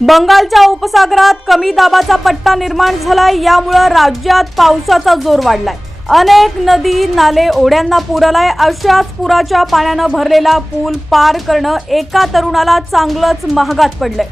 बंगालच्या उपसागरात कमी दाबाचा पट्टा निर्माण झालाय यामुळं राज्यात पावसाचा जोर वाढलाय. अनेक नदी नाले ओढ्यांना पूर आलाय. अशाच पुराच्या पाण्यानं भरलेला पूल पार करणं एका तरुणाला चांगलंच महागात पडलंय.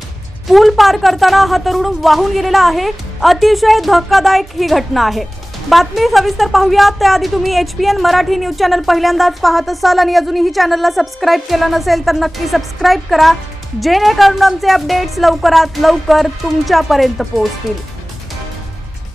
पूल पार करताना हा तरुण वाहून गेलेला आहे. अतिशय धक्कादायक ही घटना आहे. बातमी सविस्तर पाहूया त्याआधी तुम्ही H P N Marathi news channel पहिल्यांदाच पाहत असाल आणि अजूनही चॅनलला सबस्क्राईब केलं नसेल तर नक्की सबस्क्राईब करा. जेणेकरून आमचे अपडेट्स लवकरात लवकर तुमच्यापर्यंत पोहोचतील.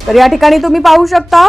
तर या ठिकाणी तुम्ही पाहू शकता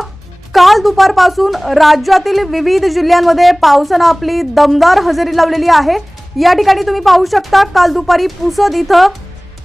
काल दुपारपासून राज्यातील विविध जिल्ह्यांमध्ये पावसानं आपली दमदार हजेरी लावलेली आहे. या ठिकाणी तुम्ही पाहू शकता काल दुपारी पुसद इथं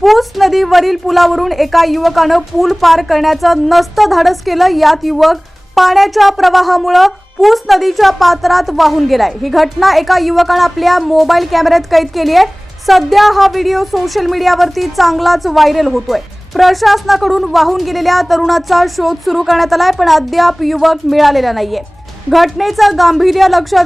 पूस नदीवरील पुलावरून एका युवकानं पूल पार करण्याचं नसतं धाडस केलं. यात युवक पाण्याच्या प्रवाहामुळं पूस नदीच्या पात्रात वाहून गेलाय. ही घटना एका युवकानं आपल्या मोबाईल कॅमेऱ्यात कैद केली आहे. सध्या हा व्हिडिओ सोशल मीडियावरती चांगलाच व्हायरल होतोय. प्रशासनाकडून वाहून गेलेल्या तरुणाचा शोध सुरू करण्यात आलाय पण अद्याप युवक मिळालेला नाहीये. घटनेचं गांभीर्य लक्षात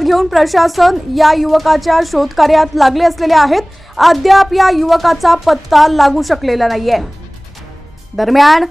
घेऊन प्रशासन या युवकाच्या शोधकार्यात लागले असलेले आहेत. अद्याप या युवकाचा पत्ता लागू शकलेला नाहीये. दरम्यान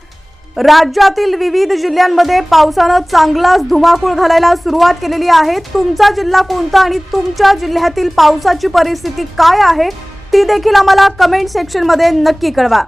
राज्यातील विविध जिल्ह्यांमध्ये पावसानं चांगलाच धुमाकूळ घालायला सुरुवात केलेली आहे. तुमचा जिल्हा कोणता आणि तुमच्या जिल्ह्यातील पावसाची परिस्थिती काय आहे? ती देखील आम्हाला कमेंट सेक्शनमध्ये नक्की कळवा.